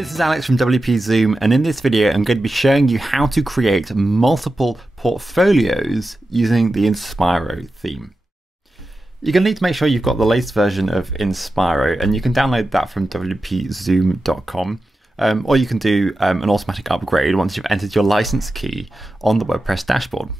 Hi, this is Alex from WP Zoom, and in this video, I'm going to be showing you how to create multiple portfolios using the Inspiro theme. You're going to need to make sure you've got the latest version of Inspiro, and you can download that from wpzoom.com. Um, or you can do um, an automatic upgrade once you've entered your license key on the WordPress dashboard.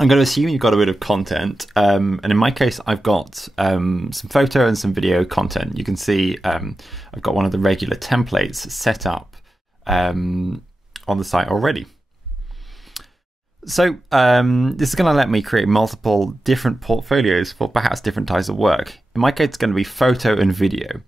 I'm going to assume you've got a bit of content, um, and in my case, I've got um, some photo and some video content. You can see um, I've got one of the regular templates set up um, on the site already. So um, this is going to let me create multiple different portfolios for perhaps different types of work. In my case, it's going to be photo and video.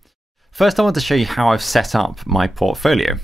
First, I want to show you how I've set up my portfolio.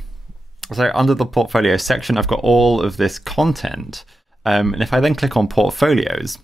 So under the portfolio section, I've got all of this content. Um, and if I then click on portfolios,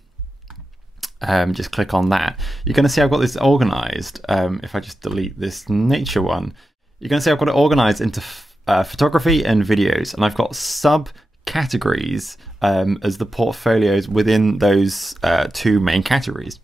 um, just click on that, you're going to see I've got this organized. Um, if I just delete this nature one, you're going to see I've got it organized into uh, photography and videos, and I've got subcategories um, as the portfolios within those uh, two main categories.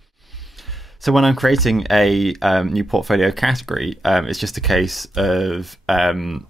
So when I'm creating a um, new portfolio category, um, it's just a case of um,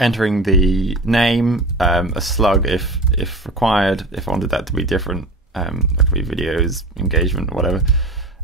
entering the name, um, a slug if if required. If I wanted that to be different, um, that could be videos, engagement, whatever.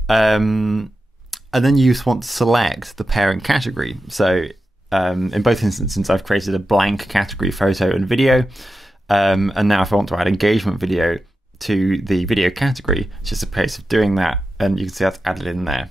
Um, and then you just want to select the parent category. So um, in both instances, I've created a blank category, photo and video. Um, and now if I want to add engagement video to the video category, it's just a case of doing that, and you can see that's added in there.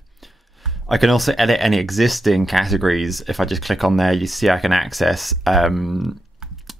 I can also edit any existing categories. If I just click on there, you see I can access um,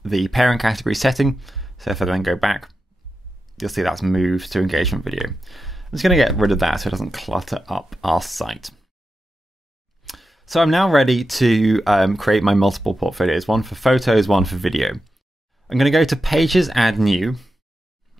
the parent category setting. So if I then go back, you'll see that's moved to engagement video. I'm just going to get rid of that so it doesn't clutter up our site. So I'm now ready to um, create my multiple portfolios, one for photos, one for video. I'm going to go to Pages, Add New,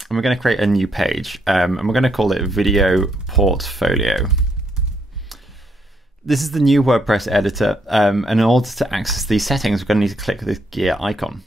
and we're going to create a new page, um, and we're going to call it Video Portfolio. This is the new WordPress editor, um, and in order to access these settings, we're going to need to click this gear icon.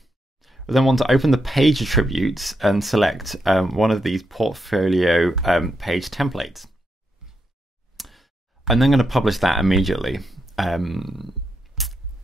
We then want to open the page attributes and select um, one of these portfolio um, page templates. I'm then going to publish that immediately. Um,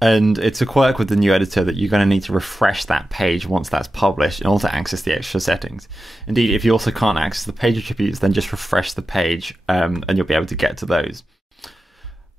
and it's a quirk with the new editor that you're going to need to refresh that page once that's published in order to access the extra settings. Indeed, if you also can't access the page attributes, then just refresh the page um, and you'll be able to get to those.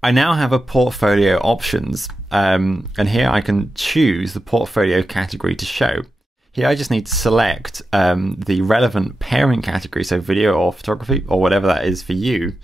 I now have a portfolio options, um, and here I can choose the portfolio category to show. Here I just need to select um, the relevant parent category, so video or photography or whatever that is for you.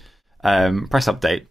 Um, press update,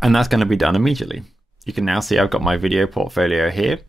and that's going to be done immediately. You can now see I've got my video portfolio here,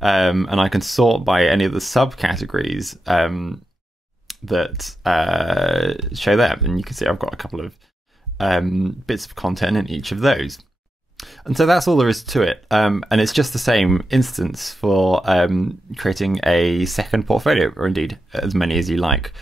um, and I can sort by any of the subcategories um, that uh, show there. And you can see I've got a couple of um, bits of content in each of those. And so that's all there is to it. Um, and it's just the same instance for um, creating a second portfolio, or indeed as many as you like.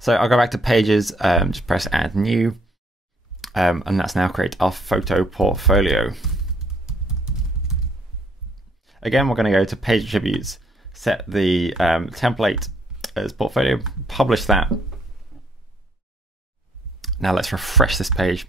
So I'll go back to pages, um, just press add new, um, and that's now create our photo portfolio. Again, we're going to go to page attributes, set the um, template as portfolio, publish that, now let's refresh this page.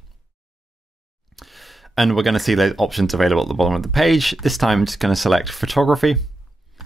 And we're going to see those options available at the bottom of the page. This time I'm just going to select photography.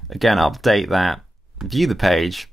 Again, update that, view the page.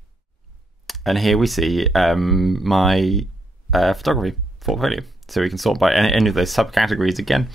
And here we see um, my uh, photography portfolio. So we can sort by any, any of those subcategories again.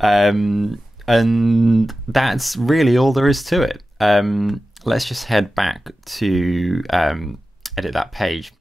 Um, and that's really all there is to it. Um, let's just head back to um, edit that page.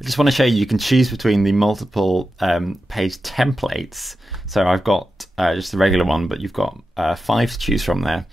I just want to show you you can choose between the multiple um, page templates. So I've got uh, just the regular one, but you've got uh, five to choose from there.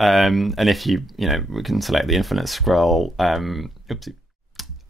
Um, and if you, you know, we can select the infinite scroll. Um, oopsie.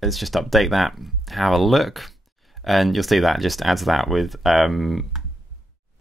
Let's just update that, have a look, and you'll see that just adds that with um,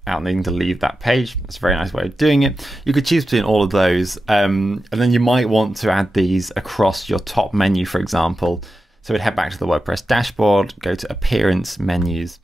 out needing to leave that page. That's a very nice way of doing it. You could choose between all of those, um, and then you might want to add these across your top menu, for example. So we'd head back to the WordPress dashboard, go to Appearance menus,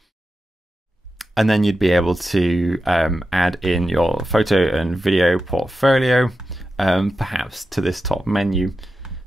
and then you'd be able to um, add in your photo and video portfolio, um, perhaps to this top menu.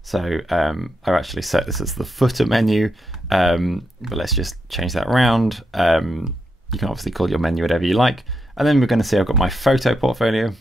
So um, I've actually set this as the footer menu, um, but let's just change that around. Um, you can obviously call your menu whatever you like. And then we're going to see I've got my photo portfolio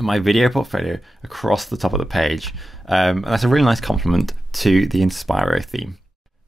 my video portfolio across the top of the page. Um, and that's a really nice complement to the Inspiro theme.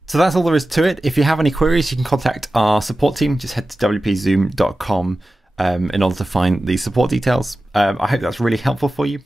So that's all there is to it. If you have any queries, you can contact our support team. Just head to wpzoom.com um, in order to find the support details. Um, I hope that's really helpful for you.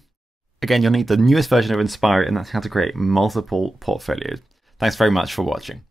Again, you'll need the newest version of Inspiro, and that's how to create multiple portfolios. Thanks very much for watching.